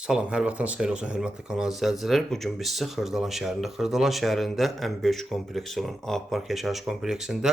Salam, hər vaxtınız xeyir olsun, hörmətli kanal izləyicilər. Bu gün biz sizə Xırdalan şəhərində, Xırdalan şəhərində ən böyük kompleks olan A Park yaşayış kompleksində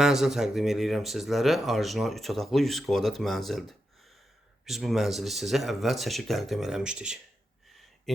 mənzil təqdim edirəm sizlərə. Orijinal 3 otaqlı 100 kvadrat mənzildir. Biz bu mənzili sizə əvvəl çəkib təqdim eləmişdik.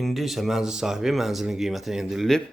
İndi isə mənzil sahibi mənzilin qiymətini endirilib.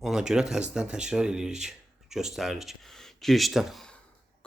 Ona görə təzədən təkrar eləyirik, göstəririk. Girişdən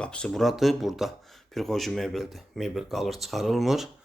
qapısı buradır. Burada pirxoji mebeldir. Mebel qalır, çıxarılmır.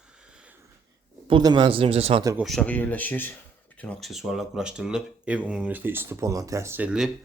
Burada mənzilimizin sanitar qovşağı yerləşir. Bütün aksesuarlar quraşdırılıb. Ev ümumilikdə istiponla təsis edilib.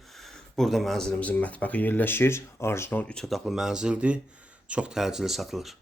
Burada mənzilimizin mətbəxi yerləşir. Orijinal 3 otaqlı mənzildir. Çox təcili satılır.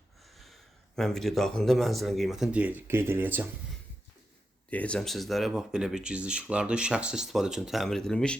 Mən video daxilində mənzilin qiymətini qeyd edəcəm. Deyəcəm sizlərə, bax belə bir gizli işıqlardır. Şəxsi istifadə üçün təmir edilmiş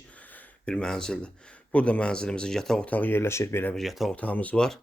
bir mənzildir. Burada mənzilimizin yataq otağı yerləşir. Belə bir yataq otağımız var.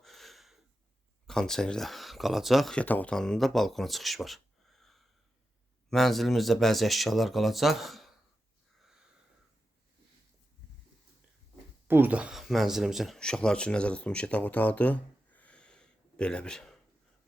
Kondisionerdə qalacaq. Yataq otağının da balkona çıxış var. Mənzilimizdə bəzi əşyalar qalacaq. Burada mənzilimizin uşaqlar üçün nəzərdə tutulmuş yataq otağıdır. Belə bir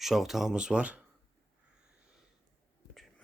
uşaq otağımız var.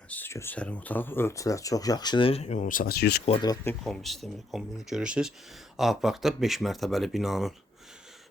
Mən sizə göstərim otaq. Ölçülər çox yaxşıdır. Ümumi sahəsi 100 kvadratlı kombi sistemi, kombini görürsüz. A parkda 5 mərtəbəli binanın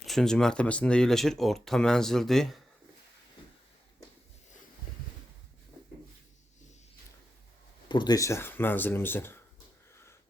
3-cü mərtəbəsində yerləşir. Orta mənzildir. Burada isə mənzilimizin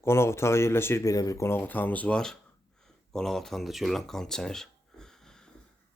qonaq otağı yerləşir. Belə bir qonaq otağımız var. Qonaq otağında görülən kondisioner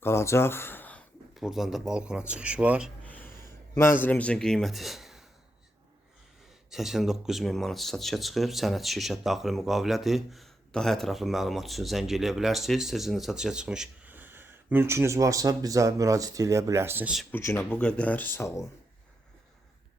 qalacaq. Buradan da balkona çıxış var. Mənzilimizin qiyməti 89 min manat satışa çıxıb. Sənəd şirkət daxili müqavilədir. Daha ətraflı məlumat üçün zəng eləyə bilərsiniz. Sizin də satışa çıxmış mülkünüz varsa bizə müraciət eləyə bilərsiniz. Bu günə bu qədər. Sağ olun.